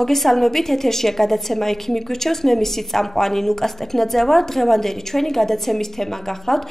მოგესალმებით ეთერშია გადაცემა ექიმი გვირჩევს მე მისი წამყვანი ნუკა სტეფნაძე ვარ დღევანდელი ჩვენი გადაცემის თემა გახლავთ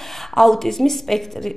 აუტიზმის სპექტრი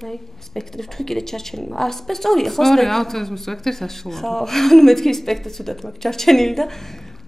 აი სპექტრი თქვი კიდე ჩარჩენილი აა სპექტრია ხო სპექტრი აუტიზმის სპექტრი საშუალო. ხო ანუ მეთქი სპექტრი თუდად მაქვს ჩარჩენილი და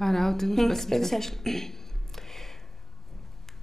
არა აუტიზმის სპექტრი საშუალო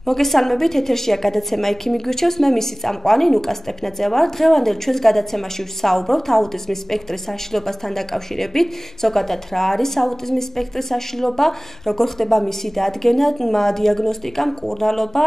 მოგესალმებით ეთერშია გადაცემა ექიმი გვირჩევს მე მისი წამყვანი ნუკა სტეფნაძე ვარ დღევანდელ ჩვენს გადაცემაში ვსაუბრობთ აუტიზმის სპექტრის საშლილობასთან დაკავშირებით. ზოგადად რა არის აუტიზმის სპექტრის საშლილობა როგორ ხდება მისი დადგენა დიაგნოსტიკა მკურნალობა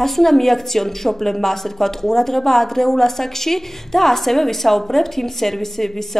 რას უნდა მიაქციონ მშობლებმა ასე ვთქვათ ყურადღება ადრეულ ასაკში? და ასევე ვისაუბრებთ იმ სერვისების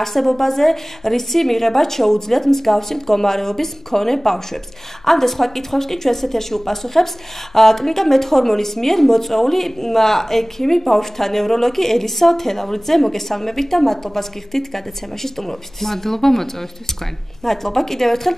არსებობაზე რისი მიღება შეუძლიათ მსგავსი მდგომარეობის მქონე ბავშვებს. ამ და სხვა კითხვებს კი ჩვენს ეთერში უპასუხებს კლინიკა მეთჰორმონის მიერ მოწვეული ექიმი ბავშვთა ნევროლოგი ელისო თელაურიძე მოგესალმებით და მადლობას გიხდით გადაცემაში სტუმრობისთვის. მადლობა მოწვევისთვის თქვენ. მადლობა კიდევ ერთხელ.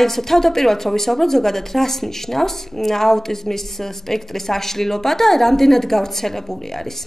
ელისო თავდაპირველად რომ ვისაუბროთ ზოგადად რას ნიშნავს აუტიზმის სპექტრის აშლილობა და რამდენად გავრცელებული არის?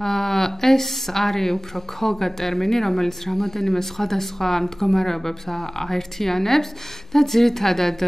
ეს არის უფრო ქოლგა ტერმინი, რომელიც რამოდენიმე სხვადასხვა მდგომარეობებს აერთიანებს და ძირითადად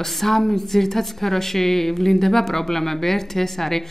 სამი ძირითად სფეროში ვლინდება პრობლემები. ერთი ეს არის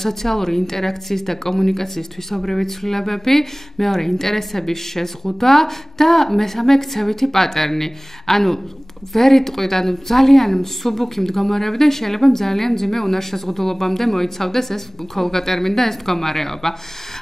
სოციალური ინტერაქციის და კომუნიკაციის თვისობრივი ცვლილებები, მეორე ინტერესების შეზღუდვა და მესამე ქცევითი პატერნი. ანუ ვერ იტყვით, ანუ ძალიან მსუბუქი მდგომარეობიდან შეიძლება ძალიან ძიმე უნარშეზღუდულობამდე მოიცავდეს ეს ქოლგა ტერმინი და ეს მდგომარეობა.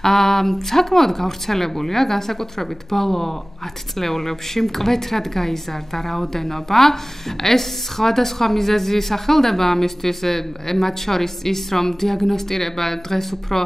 აა საკმაოდ გავრცელებულია, განსაკუთრებით ბოლო 10 წლეულებში მკვეთრად გაიზარდა რაოდენობა. ეს სხვადასხვა მიზეზი სახელდება ამისთვის, მათ შორის ის, რომ დიაგნოსტირება დღეს უფრო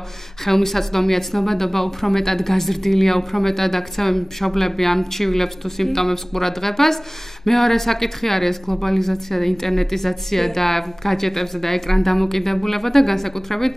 ხელმისაწვდომია ცნობადობა, უფრო მეტად გაზრდილია, უფრო მეტად აქცევენ მშობლები ამ ჩივილებს თუ სიმპტომებს ყურადღებას. მეორე საკითხი არის გლობალიზაცია და ინტერნეტიზაცია და გაჯეტებზე და ეკრან დამოკიდებულება და განსაკუთრებით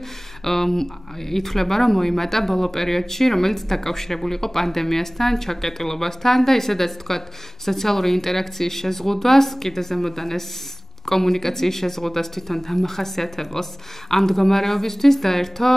ითვლება რომ მოიმატა ბოლო პერიოდში რომელიც დაკავშირებული იყო პანდემიასთან, ჩაკეტილობასთან და ისედაც თქვა სოციალური ინტერაქციის შეზღუდვას, კიდე ზემოდან ეს კომუნიკაციის შეზღუდვას თვითონ დამახასიათებელს ამ მდგომარეობისთვის და ერთო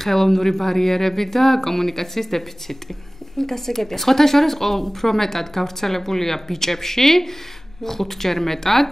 ხელოვნური ბარიერები და კომუნიკაციის დეფიციტი. გასაგებია. სხვათა შორის უფრო მეტად გავრცელებულია ბიჭებში, ხუთჯერ მეტად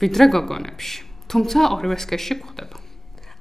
ვიდრე გოგონებში. თუმცა ორივე სქესში გვხდება.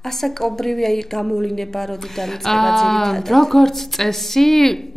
ასაკობრივია გამოვლინება როდიდან იწყება ძირითადად? როგორც წესი,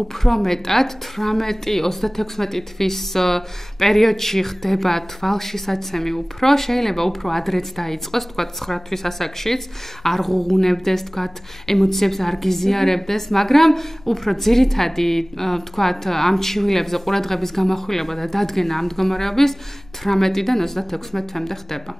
უფრო მეტად 18-36 თვის პერიოდში ხდება თვალშისაცემი უფრო, შეიძლება უფრო ადრეც დაიწყოს, თქვა 9 თვის ასაკშიც, არ ღუღუნებდეს, თქვა ემოციებს არ გიზიარებდეს, მაგრამ უფრო ძირითადი, თქვა ამ ჩივილებზე ყურადღების გამახვილება და დადგენა ამ მდგომარეობის 18-დან 36 თვემდე ხდება.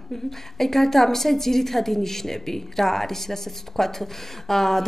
აი გარდა ამისა, ძირითადი ნიშნები რა არის, რასაც ვთქვათ,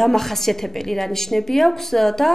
დამახასიათებელი რა ნიშნები აქვს და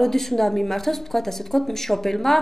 როდის უნდა მიმართოს, ვთქვათ, ასე ვთქვათ, მშობელმა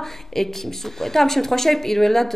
ექიმს უკვე. და ამ შემთხვევაში აი პირველად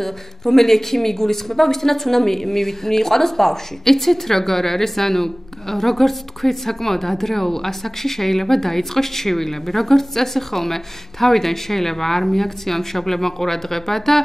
რომელი ექიმი იგულისხმება, ვისთანაც უნდა მიიყვანოს ბავშვი. იცით როგორ არის, ანუ როგორც თქვით, საკმაოდ ადრეულ ასაკში შეიძლება დაიწყოს ჩივილები. როგორც წესი ხოლმე, თავიდან შეიძლება არ მიაქციონ მშობლებმა ყურადღება და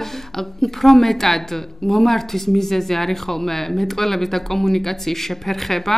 უფრო მეტად მომართვის მიზეზი არის ხოლმე მეტყველების და კომუნიკაციის შეფერხება,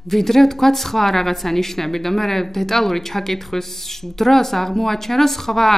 ვიდრე თქვა სხვა რაღაცა ნიშნები და მე დეტალური ჩაკითხვის დროს აღმოაჩენ რომ სხვა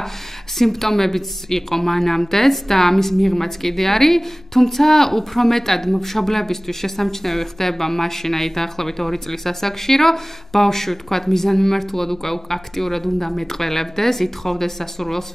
სიმპტომებიც იყო მანამდეც და ამის მიღმაც კიდე არის. თუმცა უფრო მეტად მშობლებისთვის შესამჩნევი ხდება მაშინ აი დაახლოებით 2 წლის ასაკში რომ ბავშვი თქვა მიზანმიმართულად უკვე აქტიურად უნდა მეტყველებდეს ითხოვდეს სასურველს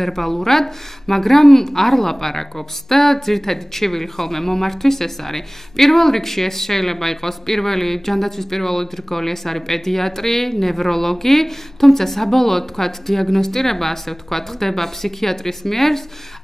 ვერბალურად მაგრამ არ ლაპარაკობს და ძირთადი ჩივილი ხოლმე მომართვის ეს არის. პირველ რიგში ეს შეიძლება იყოს პირველი ჯანდა გადაცვის პირველი დრგოლი ეს არის პედიატრი, ნევროლოგი, თუმცა საბოლოოდ თქვათ დიაგნოსტირება ასე ვთქვათ ხდება ფსიქიატრის მიერ.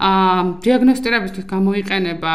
აა დიაგნოსტირებისთვის გამოიყენება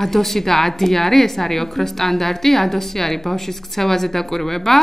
ადოსი და ადი არის, ეს არის ოქრო სტანდარტი, ადოსი არის ბავშვის ქცევაზე დაკვირვება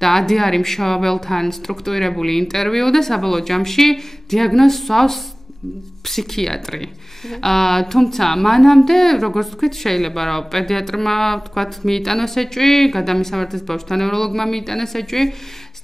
და ადი არის მშობელთან სტრუქტურირებული ინტერვიუ და საბოლოო ჯამში დიაგნოზს სვავს ფსიქიატრი. აა თუმცა მანამდე როგორც თქვით შეიძლება რომ პედიატრმა თქვათ მიიტანოს ეჭვი, გადამისამართეს ბავშვთა ნევროლოგმა მიიტანოს ეჭვი.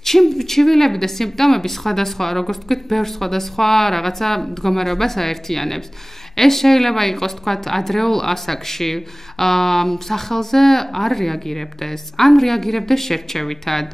ჩივილები და სიმპტომები სხვადასხვა, როგორც თქვით, ბევრ სხვადასხვა რაღაცა მდგომარეობას აერთიანებს. ეს შეიძლება იყოს თქვათ ადრეულ ასაკში, აა სახელზე არ რეაგირებდეს, ან რეაგირებდეს შერჩევითად.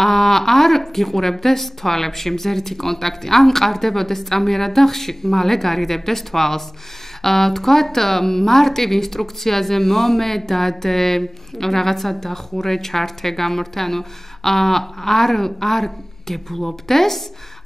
არ გიყურებდეს თვალებში მზერთი კონტაქტი, ან ყარდებოდეს წამიერად და მალე გარიდებდეს თვალს. აა თქვათ მარტივ ინსტრუქციაზე მომედადე რაღაცა დახურე, ჩართე, გამორთე, ანუ არ არ გებულობდეს,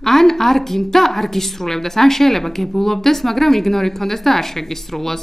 ან არ გინდა არ გისრულებდეს, ან შეიძლება გებულობდეს, მაგრამ იგნორი კონდეს და არ შეგისრულოს.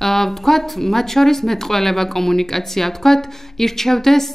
აა თქვათ, მათ შორის მეტყველება კომუნიკაცია, თქვათ, ირჩევდეს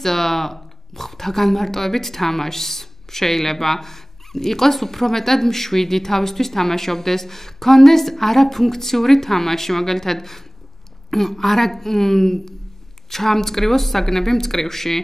თაგანმარტოებით თამაშს. შეიძლება იყოს უფრო მეტად მშვიდი, თავისთვის თამაშობდეს, კონდეს არაფუნქციური თამაში, მაგალითად არა ჩამწკრივოს საგნები მწკრივში.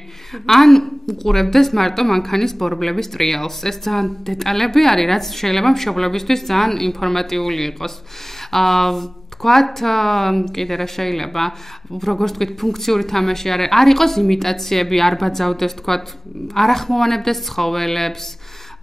ან უყურებდეს მარტო მანქანის ბორბლების ტრიალს. ეს ძალიან დეტალები არის, რაც შეიძლება მშობლებისთვის ძალიან ინფორმატიული იყოს. აა თქვათ კიდე რა შეიძლება როგორც თქვით ფუნქციური თამაში არის არ იყოს იმიტაციები არ ბაძავდეს თქვათ არ ახმოვანებდეს ცხოველებს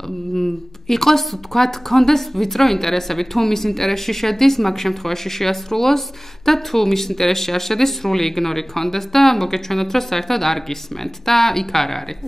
იყოს თქვათ კონდეს ვიწრო ინტერესები. თუ მის ინტერესში შედის მაგ შემთხვევაში შეასრულოს და თუ მის ინტერესში არ შედის სრული იგნორი კონდეს და მოგეჩვენოთ რომ საერთოდ არ გისმენთ და იქ არ არის.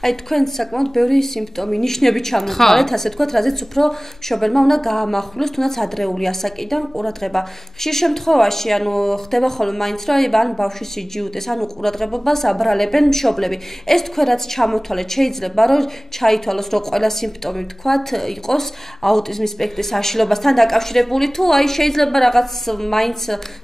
აი თქვენ საკმაოდ ბევრი სიმპტომი ნიშნები ჩამოთვალეთ ასე თქვათ რაზეც უფრო მშობელმა უნდა გაამახვილოს თუნდაც ადრეული ასაკიდან ყურადღება. ხშირ შემთხვევაში ანუ ხდება ხოლმე მაინც რომ აი ან ბავშვი სიჯიუტეს ანუ ყურადღებობას აბრალებენ მშობლები. ეს თქვენ რაც ჩამოთვალეთ შეიძლება რომ ჩაითვალოს რომ ყველა სიმპტომი თქვათ იყოს აუტიზმის სპექტრის აშლილობასთან დაკავშირებული თუ აი შეიძლება რაღაც მაინც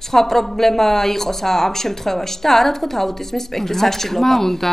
სხვა პრობლემა იყოს ამ შემთხვევაში და არა თქვათ აუტიზმის სპექტრის აშლილობა. რა უნდა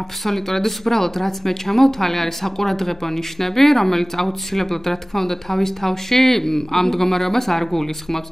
აბსოლუტურად ეს უბრალოდ რაც მე ჩამოვთვალე არის საყურადღებო ნიშნები, რომელიც აუცილებლად რა თქმა უნდა თავის თავში ამ მდგომარეობას არ გულისხმობს.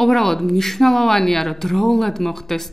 უბრალოდ მნიშვნელოვანია რომ დროულად მოხდეს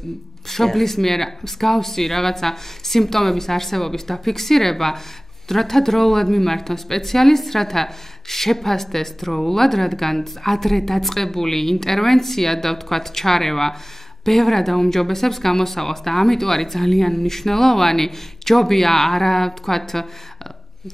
შობლის მიერ მსგავსი რაღაცა სიმპტომების არსებობის დაფიქსირება რათა დროულად მიმართონ სპეციალისტს, რათა შეფასდეს დროულად, რადგან ადრე დაწყებული ინტერვენცია და ვთქვათ ჩარევა ბევრად აუმჯობესებს გამოსავალს და ამიტომ არის ძალიან მნიშვნელოვანი ჯობია არა ვთქვათ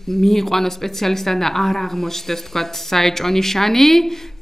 მიიყვანო სპეციალისტთან და არ აღმოჩნდეს თქვათ საეჭო ნიშანი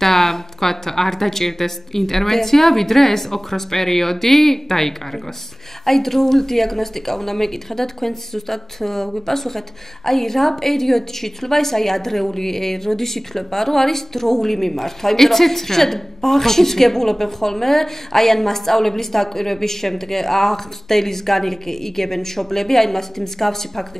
და თქვათ არ დაჭirdეს ინტერვენცია, ვიდრე ეს ოქროს პერიოდი დაიკარგოს. აი დროულ დიაგნოსტიკა უნდა მეკითხა და თქვენც ზუსტად ვიპასუხეთ. აი რა პერიოდში ითვლება ეს აი ადრეული როდის ითვლება, რომ არის დროული მიმართვა, იმიტომ რომ შეიძლება ბაღში გებულობენ ხოლმე, აი ან მასწავლებლის დაკვირვების შემდეგ აღდელისგან იგებენ მშობლები, აი მასეთი მსგავსი ფაქტი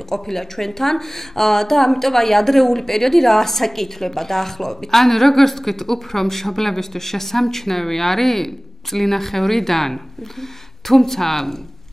ყოფილა ჩვენთან. და ამიტომ აი ადრეული პერიოდი რა ასაკითლება დაახლოებით. ანუ როგორც თქვით, უფრო მშობლებისთვის შესამჩნევი არის წლინახევრიდან. თუმცა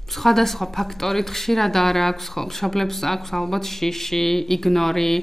სხვადასხვა ფაქტორით ხშირად არ აქვს ხო მშობლებს აქვს ალბათ შიში, იგნორი,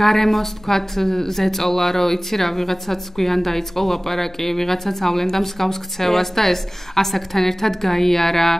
გარემოს თქვათ ზეწოლა, რომ იცი რა ვიღაცაც გვიან დაიწყო ლაპარაკი, ვიღაცაც ავლენდა მსგავს ქცევას და ეს ასაკთან ერთად გაიარა.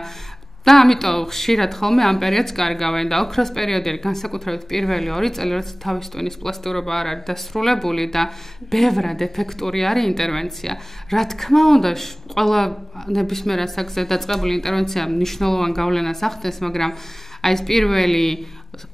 და ამიტომ ხშირად ხოლმე ამ პერიოდს კარგავენ და ოქროს პერიოდი არის განსაკუთრებით პირველი ორი წელი, როცა თავის ტვინის პლასტურობა არ არის დასრულებული და ბევრად ეფექტური არის ინტერვენცია. რა თქმა უნდა, ყველა ნებისმიერ ასაკზე დაწყებული ინტერვენცია მნიშვნელოვან გავლენას ახდენს, მაგრამ აი ეს პირველი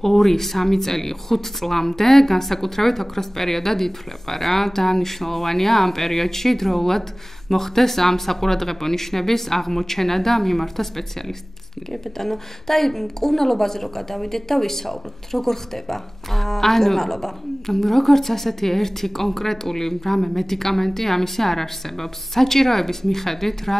2-3 წელი 5 წლამდე განსაკუთრებით ოქროს პერიოდად ითვლება რა და მნიშვნელოვანია ამ პერიოდში დროულად მოხდეს ამ საყურადღებო ნიშნების აღმოჩენა და მიმართა სპეციალისტს კი ბეტონო. და აი კურნალობაზე რო გადავიდეთ და ვისაუბროთ, როგორ ხდება კურნალობა? ანუ როგორც ასეთი ერთი კონკრეტული რამე მედიკამენტი ამისი არ არსებობს. საჭიროების მიხედვით რა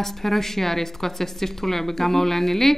სფეროში არის თქვა ეს ცირთულეები გამოვლენილი?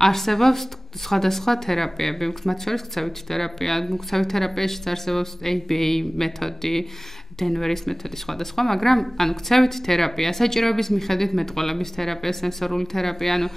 არსებობს სხვადასხვა თერაპიები, მათ შორის ქცევითი თერაპია, ქცევით თერაპიაში არსებობს ABA მეთოდი, დენვერის მეთოდი სხვადასხვა, მაგრამ ანუ ქცევით თერაპია, საჭიროების მიხედვით მეტყოლების თერაპია, სენსორული თერაპია, ანუ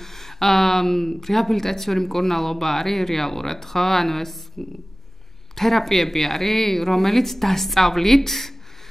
რეაბილიტაციური მკურნალობა არის რეალურად, ხო? ანუ ეს თერაპიები არის, რომელიც დასწავლით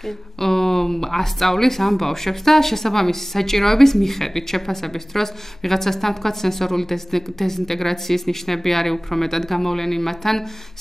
ასწავლის ამ ბავშვებს და შესაბამისი საჭიროების მიხედვით შეფასების დროს ვიღაცასთან თქვა სენსორული დეზინტეგრაციის ნიშნები არის უფრო მეტად გამოვლენი მათთან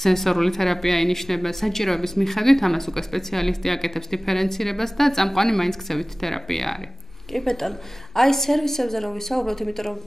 სენსორული თერაპია ინიშნება საჭიროების მიხედვით ამას უკვე სპეციალისტი აკეთებს დიფერენცირებას და წამყვანი მაინც ქცევით თერაპია არის კი ბეტონო. აი სერვისებზე რომ ვისაუბროთ, იმიტომ რომ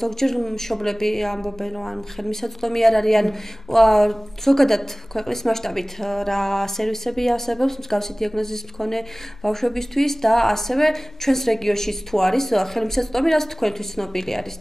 ზოგჯერ მშობლები ამბობენ, რომ ან ხელმისაწვდომი არ არიან ზოგადად ქვეყნის მასშტაბით რა სერვისები არსებობს მსგავსი დიაგნოზის მქონე ბავშვებისთვის და ასევე ჩვენს რეგიონშიც თუ არის ხელმისაწვდომი, რაც თქვენთვის ცნობილი არის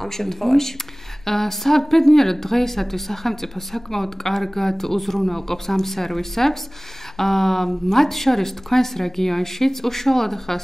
ამ შემთხვევაში. საბედნიეროდ დღეისათვის სახელმწიფო საკმაოდ კარგად უზრუნველყოფს ამ სერვისებს. აა მათ შორის თქვენს რეგიონშიც უშუალოდ ხა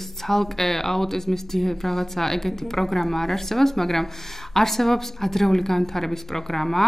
სპექტრის ცალკე აუტიზმის რაღაცა ეგეთი პროგრამა არ არსებობს, მაგრამ არსებობს ადრეული განვითარების პროგრამა,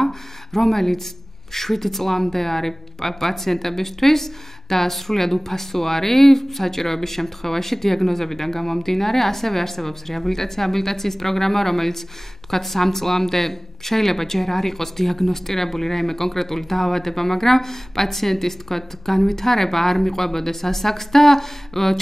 რომელიც 7 წლამდე არის პაციენტებისთვის და სრულად უფასო არის საჭიროების შემთხვევაში დიაგნოზებიდან გამომდინარე, ასევე არსებობს რეაბილიტაცია აბილიტაციის პროგრამა, რომელიც თქვათ 3 წლამდე შეიძლება ჯერ არ იყოს დიაგნოსტირებული რაიმე კონკრეტული დაავადება, მაგრამ პაციენტის თქვათ განვითარება არ მიყვებოდეს ასაკს და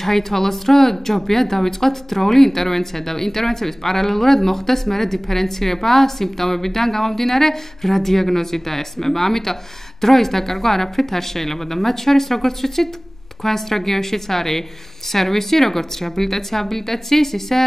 ჩაითვალოს, რომ ჯობია დავიწყოთ დროული ინტერვენცია და ინტერვენციების პარალელურად მოხდეს მერე დიფერენცირება სიმპტომებიდან გამომდინარე რა დიაგნოზი დაესმება. ამიტომ დროის დაკარგვა არაფრით არ შეიძლება და მათ შორის როგორც ვიცით თქვენს რეგიონშიც არის სერვისი როგორც რეაბილიტაცია აბილიტაციის ისე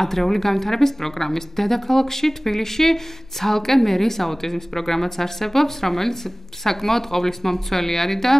ადრეული განვითარების პროგრამის. დედაქალაქში თბილისში ცალკე მერის აუტიზმის პროგრამაც არსებობს რომელიც საკმაოდ ყოვლის მომცველი არის და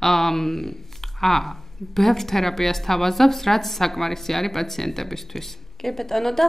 აა ბევრ თერაპიას თავაზობს რაც საკმარისი არის პაციენტებისთვის. კი ბეტონო და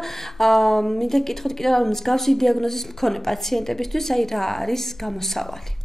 მინდა კითხოთ კიდევ მსგავსი დიაგნოზის მქონე პაციენტებისთვის აი რა არის გამოსავალი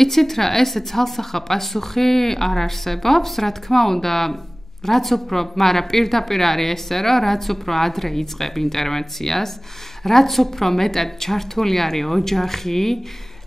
იცით რა, ესე ცალსახა პასუხი არ არსებობს, რა თქმა უნდა, რაც უფრო, მაგრამ პირდაპირ არის ესე, რომ რაც უფრო ადრე იწყებ ინტერვენციას, რაც უფრო მეტად ჩართული არის ოჯახი,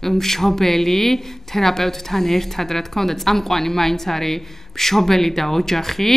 მშობელი, თერაპევტთან ერთად, რა თქმა უნდა, წამყვანი მაინც არის მშობელი და ოჯახი,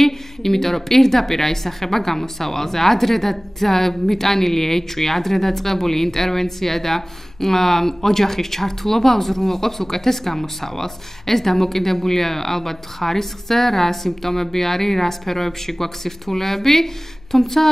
იმიტომ რომ პირდაპირ აისახება გამოსავალზე. ადრე და მიტანილი ეჭვი, ადრე დაწყებული ინტერვენცია და ოჯახის ჩართულობა უზრუნველყოფს უკეთეს გამოსავალს. ეს დამოკიდებულია ალბათ ხარისხზე, რა სიმპტომები არის, რა სფეროებში გვაქვს სირთულეები, თუმცა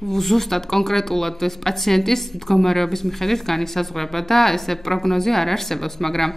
ზუსტად კონკრეტულად ეს პაციენტის მდგომარეობის მიხედვით განისაზღვრება და ესე პროგნოზი არ არსებობს, მაგრამ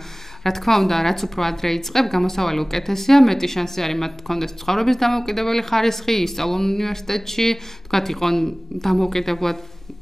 რა თქმა უნდა, რაც უფრო ადრე იწყებ, გამოსავალი უკეთესია, მეტი შანსი არის მათ კონდეს ცხოვრების დამოუკიდებელი ხარისხი, ისწავლონ უნივერსიტეტში, თქვათ იყონ დამოუკიდებლად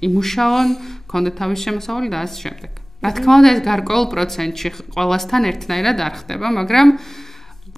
იმუშაონ, კონდეთ თავის შემოსავალი და ასე შემდეგ. რა თქმა უნდა, ეს გარკვეულ პროცენტში ყველასთან ერთნაირად არ ხდება, მაგრამ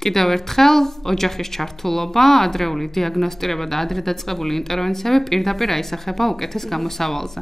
კიდევ ერთხელ ოჯახის ჩართულობა, ადრეული დიაგნოსტირება და ადრე დაწყებული ინტერვენციები პირდაპირ აისახება უკეთეს გამოსავალზე.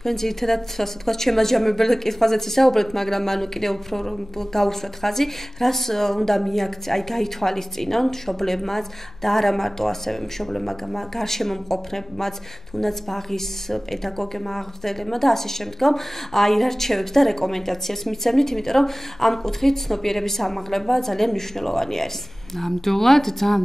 თქვენ ძირითადად ასე თქვა შემაჯამებელი კითხვაზეც ისაუბრეთ, მაგრამ ანუ კიდევ უფრო გაუსვათ ხაზი, რას უნდა მიაქცე, აი გაითვალისწინონ მშობლებმაც და არა მარტო ასევე მშობლებმა, გარშემო მყოფნებმაც, თუნდაც ბაღის პედაგოგებმა, აღზრდებმა და ასე შემდგომ, აი რა რჩევებს და რეკომენდაციებს მიცემნით, იმიტომ რომ ამ კუთხით ცნობიერების ამაღლება ძალიან მნიშვნელოვანი არის. ნამდვილად ძალიან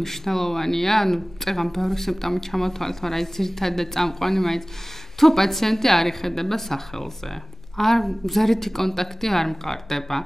მნიშვნელოვანია, ანუ წეგან ბევრი სიმპტომი ჩამოთვალეთ, მაგრამ აი ძირითადად წამყვანი მაინც თუ პაციენტი არ იხედება სახელზე. არ ზერითი კონტაქტი არ მყარდება.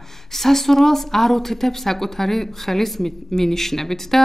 სასურველს არ უთითებს საკუთარი ხელის მინიშნებით და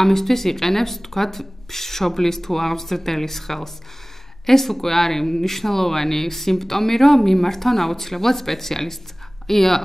ამისთვის იყენებს თქვათ შობლის თუ აღზრდელის ხელს. ეს უკვე არის მნიშვნელოვანი სიმპტომი რომ მიმართონ აუცილებლად სპეციალისტს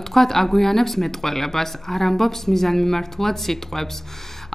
თქვათ აგვიანებს მეტყველებას არ ამბობს მიზანმიმართულად სიტყვებს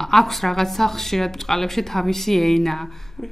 აქვს რაღაცა ხშირად ბწყალებში თავისი ენა.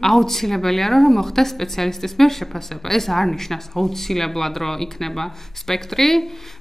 აუცილებელია რომ მოხდეს სპეციალისტის მიერ შეფასება. ეს არ ნიშნავს აუცილებლად რომ იქნება სპექტრი,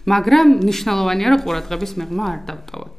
მაგრამ მნიშვნელოვანია რომ ყურადღების მიღმა არ დავტოვოთ.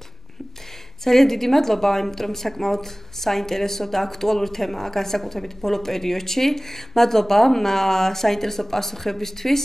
ძალიან დიდი მადლობა, იმიტომ რომ საკმაოდ საინტერესო და აქტუალური თემაა განსაკუთრებით ბოლო პერიოდში. მადლობა საინტერესო პასუხებისთვის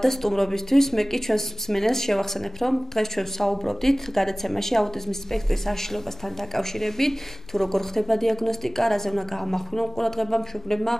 და სტუმრობისთვის. მე კი ჩვენს მსმენელს შევახსენებ, რომ დღეს ჩვენ საუბრობდით გადაცემაში აუტიზმის სპექტრის აშლილობასთან დაკავშირებით, თუ როგორ ხდება დიაგნოსტიკა, რაზე უნდა გაამახვილონ ყურადღება მშობლებმა,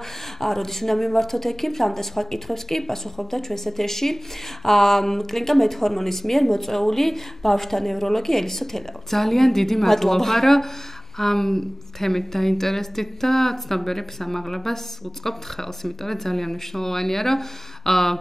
როდის უნდა მიმართოთ ექიმს, ამ და სხვა კითხვებს კი პასუხობდა ჩვენს ეთერში. კლინიკა მეთჰორმონის მიერ მოწვეული ბავშვთა ნევროლოგი ელისო თელაო. ძალიან დიდი მადლობა, რომ ამ თემით დაინტერესდით და ცნობიერების ამაღლებას უწყობთ ხელს, იმიტომ რომ ძალიან მნიშვნელოვანია, რომ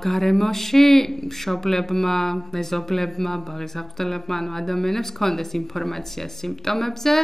გარემოში შობლებმა, მეზობლებმა, ბაღის აღზრდებლებმა, ანუ ადამიანებს კონდეს ინფორმაცია სიმპტომებზე,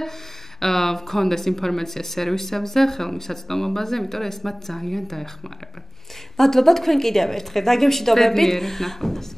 კონდეს ინფორმაცია სერვისებზე, ხელმისაწვდომობაზე, იმიტომ რომ ეს მათ ძალიან დაეხმარება. მადლობა თქვენ კიდევ ერთხელ დაგემშვიდობებით.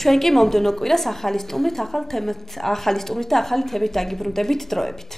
ჩვენ კი მომდენო კვირას ახალი სტუმრით, ახალ თემით, ახალი სტუმრით და ახალი თემით დაგიბრუნდებით დროებით.